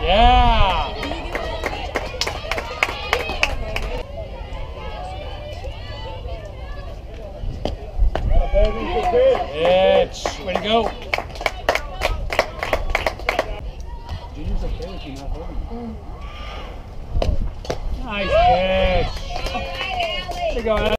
Yeah. Pitch. Way to go. Junior's okay with you not holding. Nice pitch. There you go.